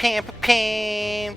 เพมเพม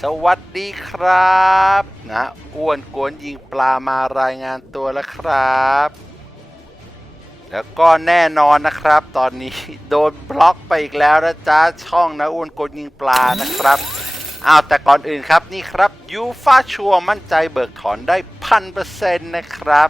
สวัสดีครับนะอ้วนกวนยิงปลามารายงานตัวแล้วครับ แล้วก็แน่นอนนะครับ ตอนนี้โดนบล็อกไปอีกแล้วนะจ๊ะช่องนะอ้วนกวนยิงปลานะครับอ้าวแต่ก่อนอื่นครับนี่ครับยูฟาชัวมั่นใจเบิกถอนได้พันเปอร์เซ็นต์นะครับ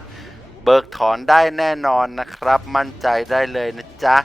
เบิกถอนได้แน่นอนนะครับ มั่นใจได้เลยนะจ๊ะ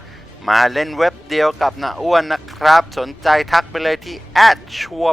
มาเล่นเว็บเดียวกับนาอ้วนนะครับ สนใจทักไปเลยที่ ชัว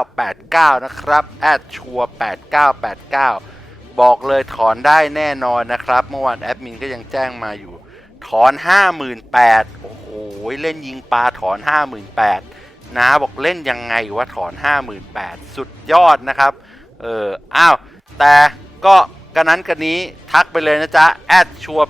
8989 นะครับ ชัว8989 บอกเลยถอนได้แน่นอนนะครับ เมื่อวานแอดมินก็ยังแจ้งมาอยู่ ถอน 58,000โอ้โห เล่นยิงปลาถอน 58,000นะบอกเล่นยังไงวะถอน 58,000 สุดยอดนะครับ เออ อ้าว แต่ก็ กันนั้นกันนี้ทักไปเลยนะจ๊ะแอดชัว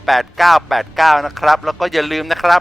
8989 นะครับ แล้วก็อย่าลืมนะครับ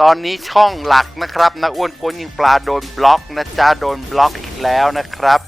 ตอนนี้ช่องหลักนะครับนะอ้วนกวนยิงปลาโดนบล็อกนะจ๊ะโดนบล็อกอีกแล้วนะครับ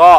ก็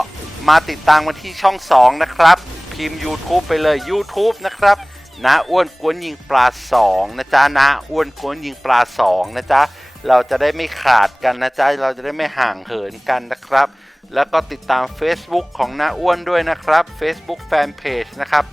มาติดตามกันที่ช่อง 2 นะครับ พิมพ์ YouTube ไปเลย YouTube นะครับนะอ้วนกวนยิงปลา 2 นะจ๊ะนะอ้วนกวนยิงปลา 2 นะจ๊ะเราจะได้ไม่ขาดกันนะจ๊ะเราจะได้ไม่ห่างเหินกันนะครับ แล้วก็ติดตาม Facebook ของน้าอ้วนด้วยนะครับ Facebook Fanpage นะครับ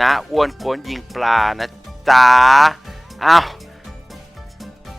น้าอ้วนโกนยิงปลานะจ๊ะอ้าว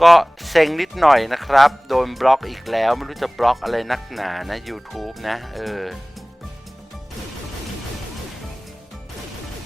ก็เซ็งนิดหน่อยนะครับ โดนบล็อกอีกแล้วไม่รู้จะบล็อกอะไรนักหนานะ YouTube นะ เออ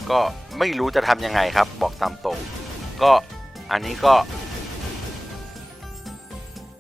ก็ไม่รู้จะทำยังไงครับ บอกตามตรง ก็อันนี้ก็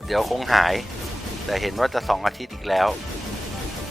เดี๋ยวคงหาย แต่เห็นว่าจะ2อาทิตย์อีกแล้ว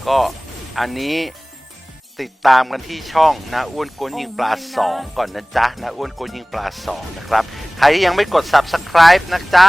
ก็อันนี้ติดตามกันที่ช่องนะอ้วนกวนยิงปลา 2 ก่อนนะจ๊ะนะอ้วนกวนยิงปลา 2 นะครับ ใครที่ยังไม่กด subscribe นะจ๊ะ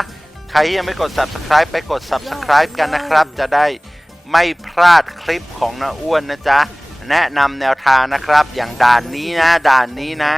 ใครที่ยังไม่กด subscribe ไปกด subscribe กันนะครับ จะได้ไม่พลาดคลิปของนาอ้วนนะจ๊ะ แนะนำแนวทางนะครับ อย่างด่านนี้นะ ด่านนี้นะ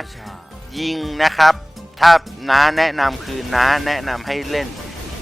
ยิงนะครับ ถ้าน้าแนะนำคือน้าแนะนำให้เล่น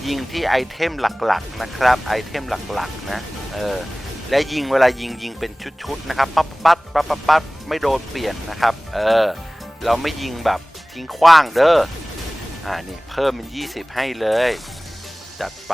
ยิงที่ไอเทมหลักๆนะครับ ไอเทมหลักๆนะ เออ และยิงเวลายิงยิงเป็นชุดๆนะครับปั๊บปั๊บปั๊บปั๊บปั๊บไม่โดนเปลี่ยนนะครับ เออ เราไม่ยิงแบบทิ้งขว้างเด้ออ่านี่เพิ่มเป็น 20 ให้เลย จัดไป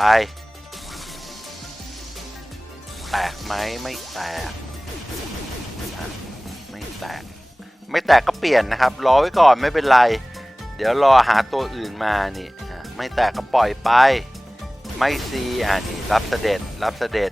แตกไหมไม่แตกไม่แตก ไม่แตกก็เปลี่ยนนะครับ รอไว้ก่อนไม่เป็นไร เดี๋ยวรอหาตัวอื่นมานี่ไม่แตกก็ปล่อยไป ไม่ซีอ่านี่รับเสด็จรับเสด็จ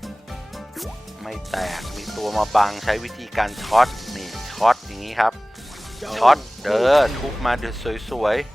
ไม่แตกมีตัวมาบังใช้วิธีการช็อตนี่ช็อตอย่างนี้ครับช็อตเด้อทุบมาเดี๋ยวสวยๆ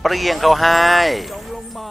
เปรี้ยงเขาให้จงลงมา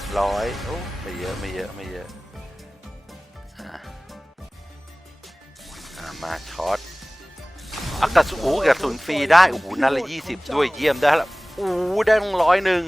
800โอ้ไม่เยอะไม่เยอะไม่เยอะมาช็อตอากาศโอ้กระสุนฟรีได้โอ้โหนั่นละ20ด้วยเยี่ยมได้ละโอ้ได้ต้งร้อยหนึ่ง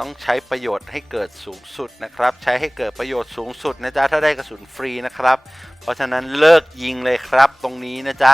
ต้องใช้ประโยชน์ให้เกิดสูงสุดนะครับ ใช้ให้เกิดประโยชน์สูงสุดนะจ๊ะถ้าได้กระสุนฟรีนะครับ เพราะฉะนั้นเลิกยิงเลยครับ ตรงนี้นะจ๊ะ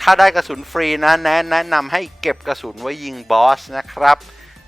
ถ้าได้กระสุนฟรีนะแนะแนะนำให้เก็บกระสุนไว้ยิงบอสนะครับ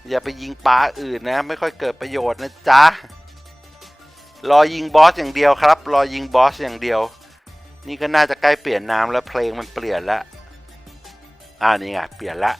อย่าไปยิงปลาอื่นนะ ไม่ค่อยเกิดประโยชน์นะจ๊ะรอยิงบอสอย่างเดียวครับรอยิงบอสอย่างเดียว นี่ก็น่าจะใกล้เปลี่ยนน้ำแล้วเพลงมันเปลี่ยนล้วอ่านี่ไงเปลี่ยนละ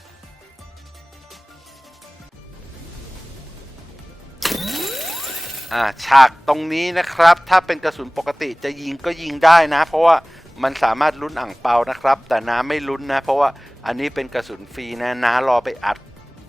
อ่าฉากตรงนี้นะครับ ถ้าเป็นกระสุนปกติจะยิงก็ยิงได้นะ เพราะว่ามันสามารถลุ้นอ่างเปานะครับ แต่น้าไม่ลุ้นนะ เพราะว่าอันนี้เป็นกระสุนฟรีนะน้ารอไปอัด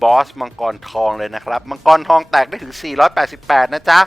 บอสมังกรทองเลยนะครับ มังกรทองแตกได้ถึง 488 นะจ๊ะ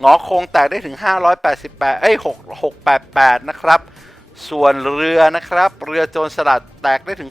หงอโคงแตกได้ถึง 588 เอ้ย 6 688 นะครับ ส่วนเรือนะครับ เรือโจรสลัดแตกได้ถึง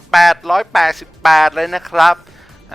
888 เลยนะครับ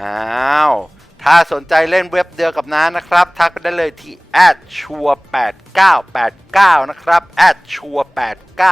อ้าว ถ้าสนใจเล่นเว็บเดียวกับน้านะครับ ทักไปได้เลยที่ชัว8989 นะครับชัว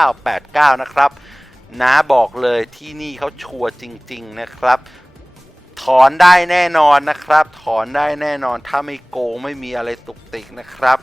8989 นะครับน้าบอกเลยที่นี่เขาชัวร์จริง ๆ นะครับ ถอนได้แน่นอนนะครับ ถอนได้แน่นอน ถ้าไม่โกงไม่มีอะไรตุกติกนะครับ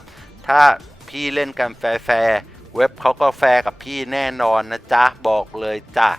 ถ้าพี่เล่นกันแฟร์เว็บเขาก็แฟร์กับพี่แน่นอนนะจ๊ะ บอกเลยจ้ะ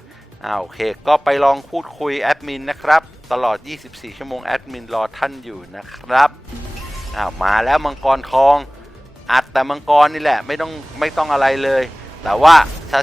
อ่าโอเค ก็ไปลองพูดคุยแอดมินนะครับ ตลอด 24 ชั่วโมงแอดมินรอท่านอยู่นะครับอ้าวมาแล้วมังกรทอง อัดแต่มังกรนี่แหละไม่ต้องไม่ต้องอะไรเลย แต่ว่า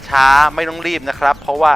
ช้าๆไม่ต้องรีบนะครับ เพราะว่า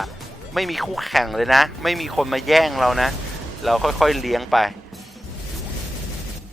ไม่มีคู่แข่งเลยนะ ไม่มีคนมาแย่งเรานะ เราค่อยๆเลี้ยงไป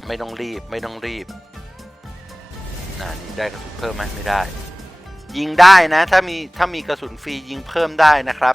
ไม่ต้องรีบไม่ต้องรีบน่านี่ได้กระสุนเพิ่มไหมไม่ได้ ยิงได้นะ ถ้ามีถ้ามีกระสุนฟรียิงเพิ่มได้นะครับ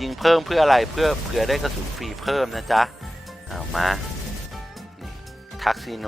ยิงเพิ่มเพื่ออะไรเพื่อเผื่อได้กระสุนฟรีเพิ่มนะจ๊ะเอามาทักซิโน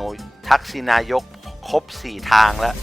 ทักซินายกครบ 4 ทางแล้ว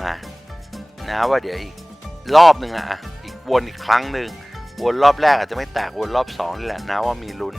มานะว่าเดี๋ยวอีกรอบหนึ่งอะอะอีกวนอีกครั้งหนึ่งวนรอบแรกอาจจะไม่แตกวนรอบสองนี่แหละนะว่ามีลุ้น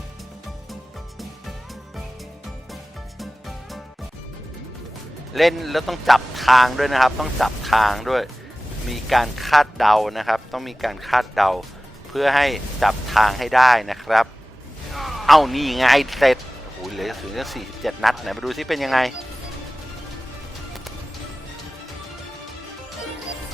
เล่นแล้วต้องจับทางด้วยนะครับ ต้องจับทางด้วย มีการคาดเดานะครับ ต้องมีการคาดเดา เพื่อให้จับทางให้ได้นะครับ เอานี่ไงเสร็จโอ้โหเหลือถึง47นัดไหนมาดูซิเป็นยังไง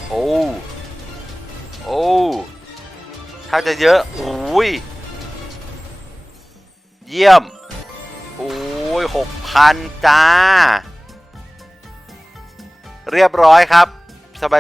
โอ้โอ้ถ้าจะเยอะโอ้ยเยี่ยม โอ้ยหกพันจ้า เรียบร้อยครับ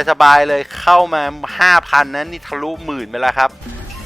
สบาย ๆ เลยเข้ามา 5,000 นั้นนี่ทะลุหมื่นไปแล้วครับ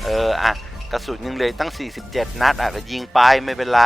เอออะกระสุนยังเหลยตั้ง 47 นัดอะก็ยิงไปไม่เป็นไร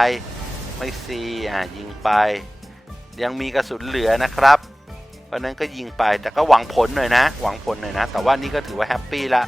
ไม่ซีอะยิงไป ยังมีกระสุนเหลือนะครับ เพราะนั้นก็ยิงไปแต่ก็หวังผลหน่อยนะ หวังผลหน่อยนะ แต่ว่านี่ก็ถือว่าแฮปปี้ละ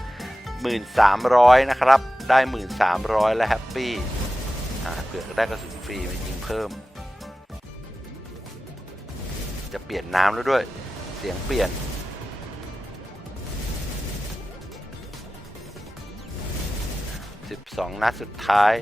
1,300 นะครับ ได้ 1,300 แล้วแฮปปี้อ่าเผื่อได้กระสุนฟรีมายิงเพิ่ม จะเปลี่ยนน้ำแล้วด้วย เสียงเปลี่ยน 12 นัดสุดท้าย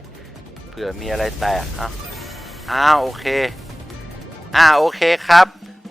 เผื่อมีอะไรแตกอ้าวอ้าวโอเคอ่าโอเคครับ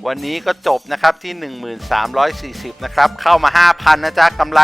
วันนี้ก็จบนะครับที่ 1340 นะครับ เข้ามา 5,000 นะจ๊ะกำไร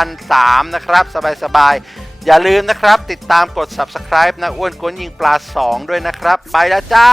5,003นะครับ สบายๆ อย่าลืมนะครับ ติดตามกด subscribe นะอ้วนกวนยิงปลา 2 ด้วยนะครับ ไปแล้วจ้า